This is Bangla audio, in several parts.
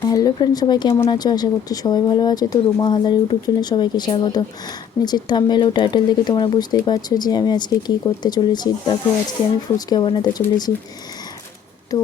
হ্যালো ফ্রেন্ড সবাই কেমন আছো? আশা করছি সবাই ভালো আছে। তো রুমা হালদার ইউটিউব চ্যানেল সবাইকে স্বাগত। নিচের থাম্বনেল ও টাইটেল দেখে তোমরা বুঝতেই পারছ যে আমি আজকে কি করতে চলেছি। দেখো, আজকে আমি ফুচকা বানাতে চলেছি। তো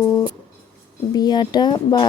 বি আটা বা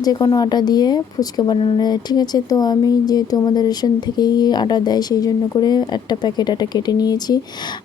যে কোনো আটা দিয়ে ফুচকা বানানো যায়। ঠিক আছে, তো আমি যেহেতু আমাদের রেশন থেকেই আটা দেয়, সেই জন্য করে একটা প্যাকেট আটা কেটে নিয়েছি।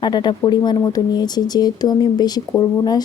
আটাটা পরিমাণ মতো নিয়েছি। যেহেতু আমি বেশি করব না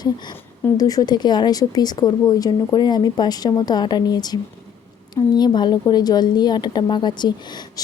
দুশো থেকে আড়াইশো পিস করব, ওই জন্য করে আমি পাঁচটা মতো আটা নিয়েছি। নিয়ে ভালো করে জল দিয়ে আটাটা মাখাচ্ছি।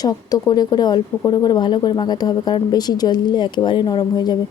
শক্ত করে করে, অল্প করে করে ভালো করে মাখাতে হবে, কারণ বেশি জল দিলে একেবারে নরম হয়ে যাবে।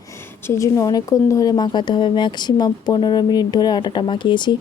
সেই জন্য অনেকক্ষণ ধরে মাখাতে হবে। ম্যাক্সিমাম পনেরো মিনিট ধরে আটাটা মাখিয়েছি।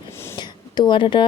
তো আটাটা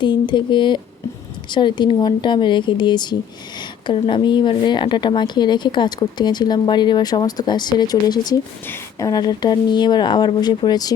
তিন থেকে সাড়ে তিন ঘণ্টা আমি রেখে দিয়েছি। কারণ আমি এবারে আটাটা মাখিয়ে রেখে কাজ করতে গেছিলাম, বাড়ির এবার সমস্ত কাজ সেরে চলে এসেছি। এবার আটাটা নিয়ে এবার আবার বসে পড়েছি।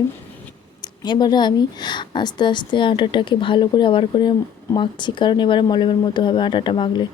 এবারে আমি আস্তে আস্তে আটাটাকে ভালো করে আবার করে মাখছি, কারণ এবারে মলমের মতো হবে আটাটা মাখলে।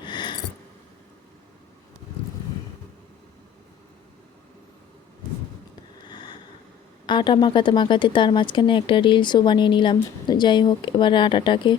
আটা মাখাতে মাখাতে তার মাঝখানে একটা রিলসও বানিয়ে নিলাম। তো যাই হোক, এবারে আটাটাকে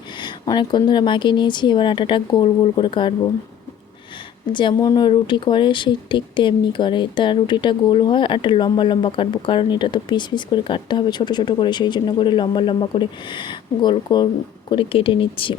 অনেকক্ষণ ধরে মাখিয়ে নিয়েছি, এবার আটাটা গোল গোল করে কাটবো। যেমন রুটি করে, সেই ঠিক তেমনি করে। তার রুটিটা গোল হয় আর একটা লম্বা লম্বা কাটবো, কারণ এটা তো পিস পিস করে কাটতে হবে, ছোট ছোট করে, সেই জন্য করে লম্বা লম্বা করে গোল করে কেটে নিচ্ছি।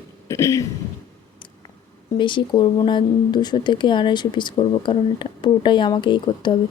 বেশি করব না, দুশো থেকে আড়াইশো পিস করব, কারণ এটা পুরোটাই আমাকেই করতে হবে।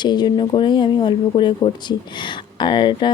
সেই জন্য করেই আমি অল্প করে করছি। আর এটা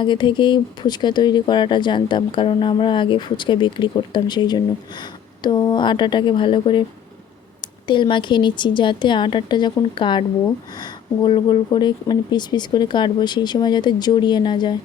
আগে থেকেই ফুচকা তৈরি করাটা জানতাম, কারণ আমরা আগে ফুচকা বিক্রি করতাম সেই জন্য। তো আটাটাকে ভালো করে তেল মাখিয়ে নিচ্ছি, যাতে আটারটা যখন কাটবো, গোল গোল করে মানে পিস পিস করে কাটবো, সেই সময় যাতে জড়িয়ে না যায়।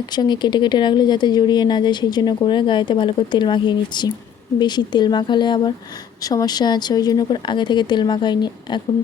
একসঙ্গে কেটে কেটে রাখলে যাতে জড়িয়ে না যায়, সেই জন্য করে গায়েতে ভালো করে তেল মাখিয়ে নিচ্ছি। বেশি তেল মাখালে আবার সমস্যা আছে, ওই জন্য করে আগে থেকে তেল মাখাইনি, এখন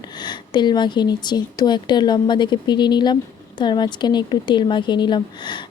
তেল মাখিয়ে নিচ্ছি। তো একটা লম্বা দেখে পিড়িয়ে নিলাম, তার মাঝখানে একটু তেল মাখিয়ে নিলাম।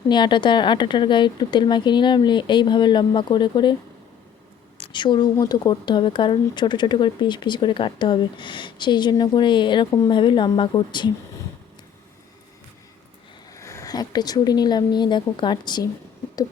নিয়ে আটাটা, আটাটার গায়ে একটু তেল মাখিয়ে নিলাম এইভাবে লম্বা করে করে সরু মতো করতে হবে, কারণ ছোট ছোট করে পিস পিস করে কাটতে হবে। সেই জন্য করে এরকমভাবে লম্বা করছি। একটা ছুরি নিলাম, নিয়ে দেখো কাটছি। তো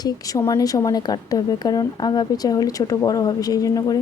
ঠিক সমানে সমানে কাটতে হবে, কারণ আগা পেঁচা হলে ছোট বড় হবে, সেই জন্য করে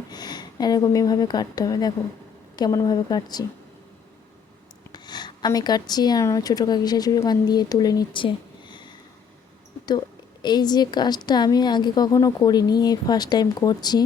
এরকম এভাবে কাটতে হবে। দেখো কেমনভাবে কাটছি। আমি কাটছি, আর আমার ছোটো কাকি শাশুড়ি ওখান দিয়ে তুলে নিচ্ছে। এই যে কাজটা আমি আগে কখনো করিনি, এই ফার্স্ট টাইম করছি।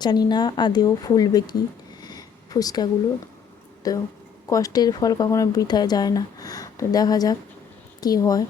জানি না আদেও ফুলবে কি ফুচকাগুলো। তো কষ্টের ফল কখনো বৃথায় যায় না। তো দেখা যাক কি হয়।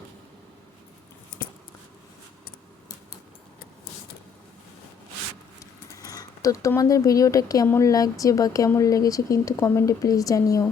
তো তোমাদের ভিডিওটা কেমন লাগছে বা কেমন লেগেছে কিন্তু কমেন্টে প্লিজ জানিও।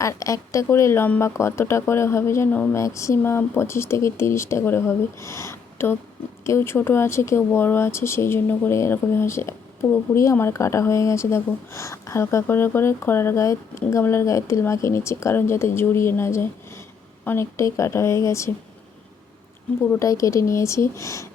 আর একটা করে লম্বা কতটা করে হবে যেন ম্যাক্সিমাম পঁচিশ থেকে তিরিশটা করে হবে। তো কেউ ছোট আছে, কেউ বড় আছে, সেই জন্য করে এরকমই হয়েছে। পুরোপুরি আমার কাটা হয়ে গেছে, দেখো। হালকা করে করে খড়ার গায়ে, গামলার গায়ে তেল মাখিয়ে নিচ্ছি, কারণ যাতে জড়িয়ে না যায়। অনেকটাই কাটা হয়ে গেছে। পুরোটাই কেটে নিয়েছি।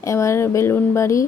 এবার বেলুন বাড়ি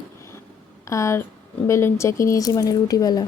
আর বেলুন চাকি নিয়েছি মানে রুটিবেলা।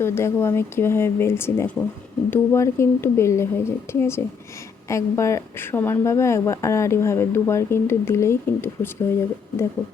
তো দেখো আমি কীভাবে বেলছি, দেখো। দুবার কিন্তু বেললে হয়ে যায়, ঠিক আছে? একবার সমানভাবে একবার আড়াআড়িভাবে। দুবার কিন্তু দিলেই কিন্তু ফুচকা হয়ে যাবে, দেখো।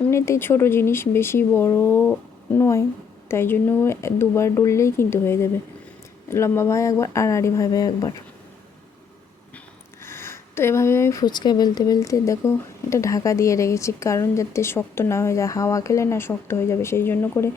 এমনিতেই ছোট জিনিস, বেশি বড় নয়, তাই জন্য দুবার ডললেই কিন্তু হয়ে যাবে। লম্বাভাবে একবার, আড়াআড়িভাবে একবার। তো এভাবে আমি ফুচকা বেলতে বেলতে, দেখো, এটা ঢাকা দিয়ে রেখেছি, কারণ যাতে শক্ত না হয়ে যায়, হাওয়া খেলে না শক্ত হয়ে যাবে, সেই জন্য করে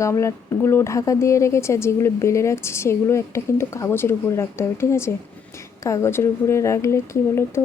গামলাগুলো ঢাকা দিয়ে রেখেছি আর যেগুলো বেলে রাখছি সেগুলো একটা কিন্তু কাগজের উপরে রাখতে হবে, ঠিক আছে? কাগজের উপরে রাখলে কি বলো তো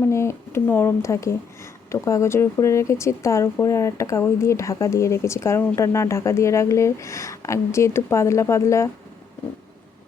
মানে একটু নরম থাকে। তো কাগজের উপরে রেখেছি, তার উপরে আর একটা কাগজ দিয়ে ঢাকা দিয়ে রেখেছি। কারণ ওটা না ঢাকা দিয়ে রাখলে যেহেতু পাতলা পাতলা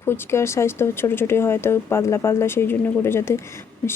ফুচকার সাইজ তো ছোটো ছোটোই হয়, তো পাতলা পাতলা সেই জন্য করে যাতে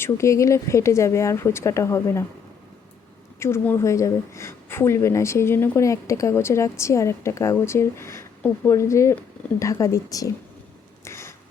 শুকিয়ে গেলে ফেটে যাবে আর ফুচকাটা হবে না। চুরমুর হয়ে যাবে। ফুলবে না। সেই জন্য করে একটা কাগজে রাখছি আর একটা কাগজের উপরে ঢাকা দিচ্ছি।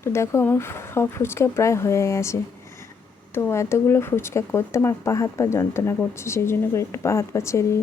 তো দেখো আমার সব ফুচকা প্রায় হয়ে গেছে। তো এতগুলো ফুচকা করতে আমার পা হাত পা যন্ত্রণা করছে। সেই জন্য করে একটু পা হাত পা ছেড়ে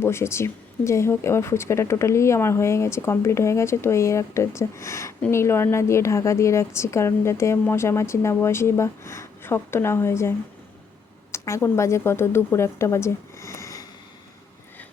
বসেছি। যাই হোক, এবার ফুচকাটা টোটালি আমার হয়ে গেছে কমপ্লিট হয়ে গেছে। তো এর একটা নীল অর্ণা দিয়ে ঢাকা দিয়ে রাখছি, কারণ যাতে মশা মাছি না বসে বা শক্ত না হয়ে যায়। এখন বাজে কত? দুপুর একটা বাজে।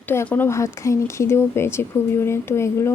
তো এখনও ভাত খাইনি, খিদেও পেয়েছে খুব জোরে। তো এগুলো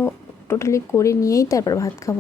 টোটালি করে নিয়েই তারপর ভাত খাব।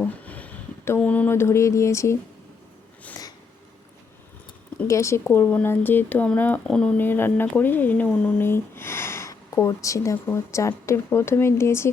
তো উনুনও ধরিয়ে দিয়েছি। গ্যাসে করব না, যেহেতু আমরা উনুনে রান্না করি, এই জন্য উনুনেই করছি। দেখো, চারটে প্রথমে দিয়েছি,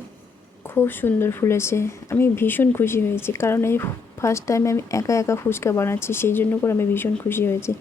খুব সুন্দর ফুলেছে। আমি ভীষণ খুশি হয়েছি, কারণ এই ফার্স্ট টাইমে আমি একা একা ফুচকা বানাচ্ছি, সেই জন্য করে আমি ভীষণ খুশি হয়েছি।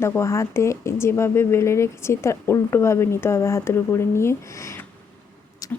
দেখো, হাতে যেভাবে বেলে রেখেছি, তার উল্টোভাবে নিতে হবে হাতের উপরে নিয়ে।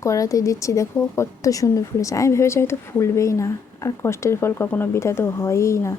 কড়াতে দিচ্ছি, দেখো, কত সুন্দর ফুলেছে। আমি ভেবেছি হয়তো ফুলবেই না, আর কষ্টের ফল কখনো বৃথা তো হয়ই না।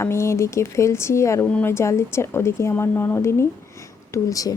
আমি এদিকে ফেলছি, আর উনুনে জাল দিচ্ছে, আর ওদিকে আমার ননদিনী তুলছে।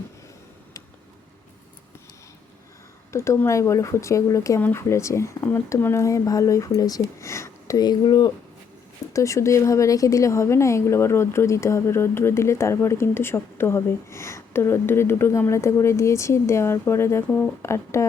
তো তোমরাই বলো ফুচকাগুলো কেমন ফুলেছে? আমার তো মনে হয় ভালোই ফুলেছে। তো এগুলো তো শুধু এভাবে রেখে দিলে হবে না, এগুলো আবার রৌদ্র দিতে হবে। রৌদ্র দিলে তারপরে কিন্তু শক্ত হবে। তো রৌদ্রে দুটো গামলাতে করে দিয়েছি, দেওয়ার পরে দেখো একটা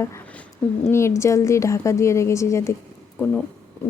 নেট জাল দিয়ে ঢাকা দিয়ে রেখেছি যাতে কোনো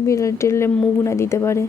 বিড়াল টিড়লে মুখ না দিতে পারে।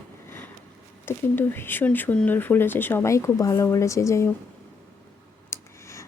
তো কিন্তু ভীষণ সুন্দর ফুল হয়েছে সবাই খুব ভালো বলেছে, যাই হোক।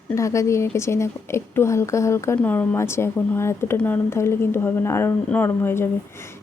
ঢাকা দিয়ে রেখেছি। দেখো, একটু হালকা হালকা, নরম আছে এখন। আর এতটা নরম থাকলে কিন্তু হবে না আরও নরম হয়ে যাবে।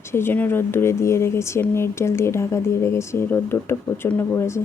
সেই জন্য রোদ্দুরে দিয়ে রেখেছি আর নেট জাল দিয়ে ঢাকা দিয়ে রেখেছি। রোদ্দুরটা প্রচণ্ড পড়েছে।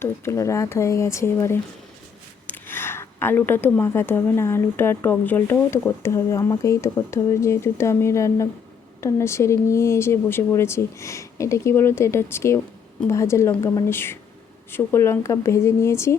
তো চলো রাত হয়ে গেছে এবারে। আলুটা তো মাখাতে হবে না, আলুটা টক জলটাও তো করতে হবে। আমাকেই তো করতে হবে, যেহেতু তো আমি রান্না টান্না সেরে নিয়ে এসে বসে পড়েছি। এটা কি বলো তো এটা হচ্ছে ভাজার লঙ্কা মানে শুকনো লঙ্কা ভেজে নিয়েছি,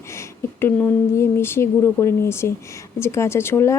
একটু নুন দিয়ে মিশিয়ে গুঁড়ো করে নিয়েছি। এই যে কাঁচা ছোলা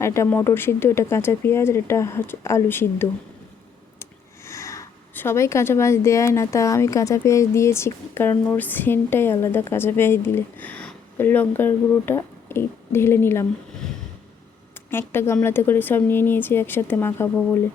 আর এটা মটর সিদ্ধ এটা কাঁচা পেঁয়াজ আর এটা আলু সিদ্ধ। সবাই কাঁচা পেঁয়াজ দেয় না, তা আমি কাঁচা পেঁয়াজ দিয়েছি কারণ ওর সেন্টটাই আলাদা, কাঁচা পেঁয়াজ দিলে। লঙ্কার গুঁড়োটা এই ঢেলে নিলাম। একটা গামলাতে করে সব নিয়ে নিয়েছি, একসাথে মাখাবো বলে।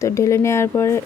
তো ঢেলে নেওয়ার পরে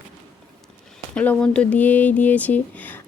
লবণ তো দিয়েই দিয়েছি।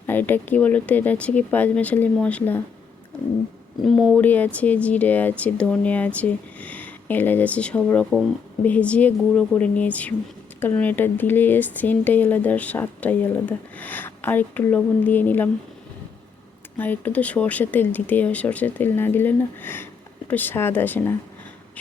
আর এটা কী বলো তো এটা হচ্ছে কি পাঁচ মেশালি। মশলা মৌরি আছে, জিরে আছে, ধনে আছে, এলাচ আছে, সব রকম ভেজিয়ে গুঁড়ো করে নিয়েছি। কারণ এটা দিলে সেন্টটাই আলাদা আর স্বাদটাই আলাদা। আর একটু লবণ দিয়ে নিলাম। আর একটু তো সর্ষের তেল দিতেই হয়। সর্ষের তেল না দিলে না একটু স্বাদ আসে না।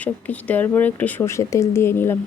সব কিছু দেওয়ার পরে একটু সর্ষের তেল দিয়ে নিলাম।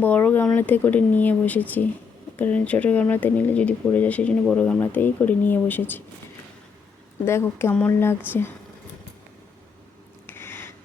বড় গামলাতে করে নিয়ে বসেছি। কারণ ছোটো গামলাতে নিলে যদি পড়ে যায়, সেই জন্য বড়ো গামলাতেই করে নিয়ে বসেছি। দেখো কেমন লাগছে।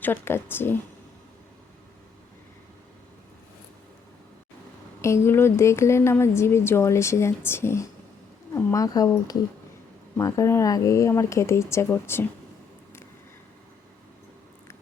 চটকাচ্ছি। এগুলো দেখলে না আমার জিভে জল এসে যাচ্ছে। মা খাব কি? মাখানোর আগেই আমার খেতে ইচ্ছা করছে।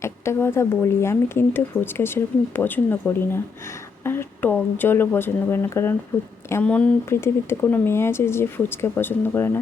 একটা কথা বলি, আমি কিন্তু ফুচকা সেরকম পছন্দ করি না। আর টক জলও পছন্দ করে না, কারণ এমন পৃথিবীতে কোনো মেয়ে আছে যে ফুচকা পছন্দ করে না।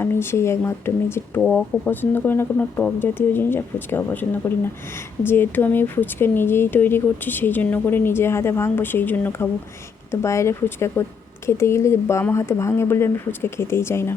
আমি সেই একমাত্র মেয়ে যে টকও পছন্দ করে না, কোনো টক জাতীয় জিনিস আর ফুচকাও পছন্দ করি না। যেহেতু আমি ফুচকা নিজেই তৈরি করছি, সেই জন্য করে নিজের হাতে ভাঙবো, সেই জন্য খাব। কিন্তু বাইরে ফুচকা খেতে গেলে বাম হাতে ভাঙে বলে আমি ফুচকা খেতেই চাই না।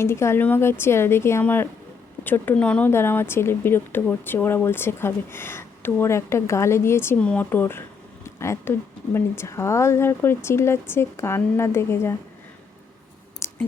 এদিকে আলু মাখাচ্ছি, আর এদিকে আমার ছোট্ট ননদ আর আমার ছেলে বিরক্ত করছে, ওরা বলছে খাবে। তো ওর একটা গালে দিয়েছি মটর। এত মানে ঝাল ঝাল করে চিল্লাচ্ছে, কান্না দেখে যা।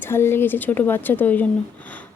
ঝাল লেগেছে ছোটো বাচ্চা তো ওই জন্য।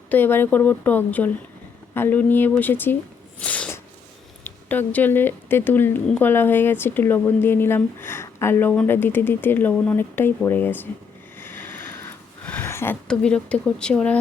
তো এবারে করব টক জল। আলু নিয়ে বসেছি। টক জলে তেঁতুল গলা হয়ে গেছে, একটু লবণ দিয়ে নিলাম। আর লবণটা দিতে দিতে লবণ অনেকটাই পড়ে গেছে। এত বিরক্ত করছে ওরা।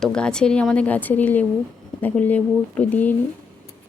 তো গাছেরই, আমাদের গাছেরই লেবু। দেখো লেবু একটু দিয়ে নিই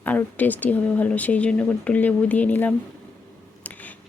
আরও টেস্টি হবে ভালো, সেই জন্য একটু লেবু দিয়ে নিলাম।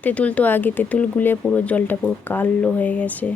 তেঁতুল তো আগে তেঁতুল গুলে পুরো জলটা পুরো কালো হয়ে গেছে।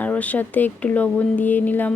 আর ওর সাথে একটু লবণ দিয়ে নিলাম।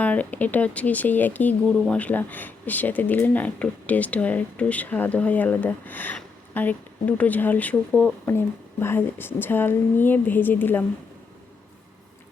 আর এটা হচ্ছে কি সেই একই গুঁড়ো মশলা এর সাথে দিলে না একটু টেস্ট হয় আর একটু স্বাদ হয় আলাদা। আর এক দুটো ঝাল শুকো মানে ভাজ ঝাল নিয়ে ভেজে দিলাম।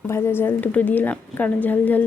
ভাজা ঝাল দুটো দিলাম, কারণ ঝাল ঝাল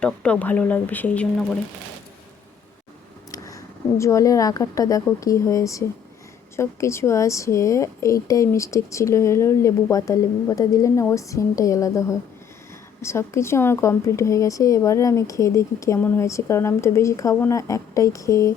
টক টক ভালো লাগবে সেই জন্য করে। জলের আকারটা দেখো কি হয়েছে। সব কিছু আছে। এইটাই মিস্টেক ছিল, হলো লেবু পাতা। লেবু পাতা দিলে না ওর সেন্টটাই আলাদা হয়। সব কিছু আমার কমপ্লিট হয়ে গেছে। এবারে আমি খেয়ে দেখি কেমন হয়েছে, কারণ আমি তো বেশি খাব না, একটাই খেয়ে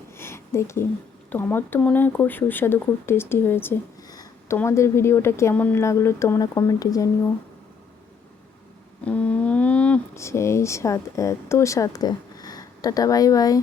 দেখি। তো আমার তো মনে হয় খুব সুস্বাদু, খুব টেস্টি হয়েছে। তোমাদের ভিডিওটা কেমন লাগল তোমরা কমেন্টে জানিও। সেই স্বাদ, এত স্বাদকে টাটা বাই বাই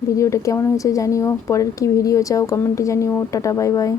ভিডিওটা কেমন হয়েছে জানিও পরের কি ভিডিও চাও কমেন্টে জানিও টাটা বাই বাই